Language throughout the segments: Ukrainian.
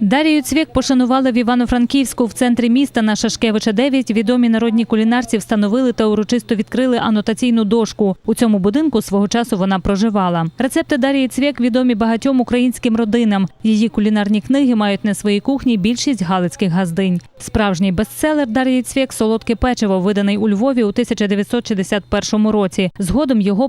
Дарію Цвєк пошанували в Івано-Франківську. В центрі міста на Шашкевича 9 відомі народні кулінарці встановили та урочисто відкрили анотаційну дошку. У цьому будинку свого часу вона проживала. Рецепти Дарії Цвєк відомі багатьом українським родинам. Її кулінарні книги мають на своїй кухні більшість галицьких газдинь. Справжній бестселер Дарії Цвєк «Солодке печиво», виданий у Львові у 1961 році. Згодом його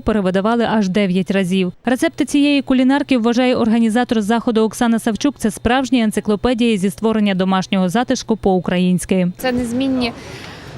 перевидавали аж 9 разів. Рецепти цієї кулінарки вважає організатор заходу Оксана Савчук. Це справжня енциклопедія зі створення домашнього затишку по-українськи. Це незмінні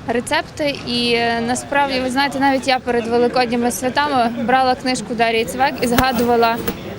рецепти. І е, насправді, ви знаєте, навіть я перед великодніми святами брала книжку Дарії Цвек і згадувала,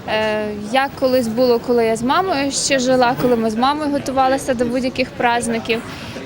е, як колись було, коли я з мамою ще жила, коли ми з мамою готувалися до будь-яких праздників.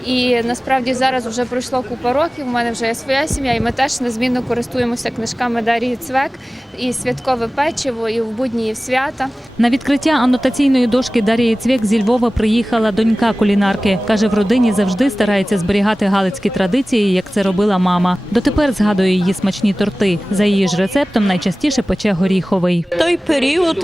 І насправді зараз вже пройшло купа років. У мене вже є своя сім'я, і ми теж незмінно користуємося книжками Дарії Цвек і святкове печиво, і в будні, і в свята. На відкриття анотаційної дошки Дарії Цвєк зі Львова приїхала донька кулінарки. Каже, в родині завжди старається зберігати галицькі традиції, як це робила мама. Дотепер згадує її смачні торти. За її ж рецептом найчастіше пече горіховий. Той період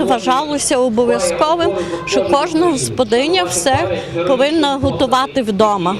вважалося обов'язковим, що кожна господиня все повинна готувати вдома.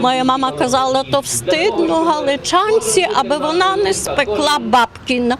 Моя мама казала, то встидно галичанці, аби вона не спекла бабки. На,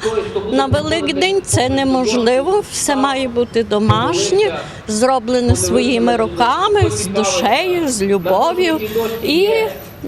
на Великдень це неможливо, все має бути домашнє, зроблене своїми руками, з душею, з любов'ю і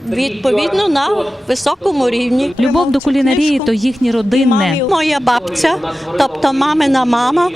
відповідно на високому рівні. Любов до кулінарії то їхнє родинне. Моя бабця, тобто мамина мама,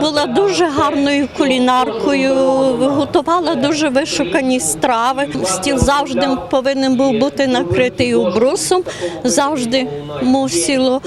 була дуже гарною кулінаркою, готувала дуже вишукані страви. Стіл завжди повинен був бути накритий убрусом, завжди мусило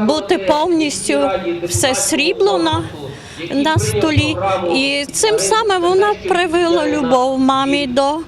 бути повністю все срібло на, на столі. І цим саме вона привила любов мамі до,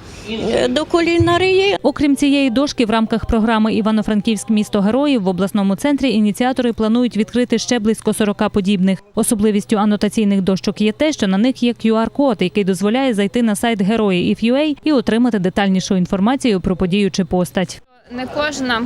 до кулінарії. Окрім цієї дошки, в рамках програми Івано-Франківськ місто героїв в обласному центрі ініціатори планують відкрити ще близько 40 подібних. Особливістю анотаційних дощок є те, що на них є QR-код, який дозволяє зайти на сайт герої і отримати детальнішу інформацію про подію чи постать. Не кожна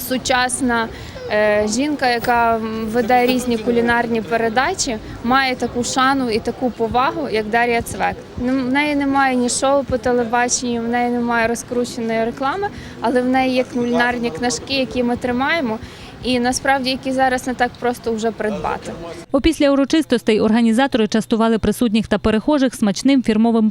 сучасна е, жінка, яка веде різні кулінарні передачі, має таку шану і таку повагу, як Дар'я Цвек. В неї немає ні шоу по телебаченню, в неї немає розкрученої реклами, але в неї є кулінарні книжки, які ми тримаємо. І насправді які зараз не так просто вже придбати. Опісля урочистостей організатори частували присутніх та перехожих смачним фірмовим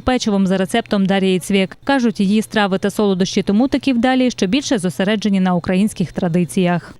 печивом за рецептом Дарії Цвєк. Кажуть, її страви та солодощі тому такі вдалі, що більше зосереджені на українських традиціях.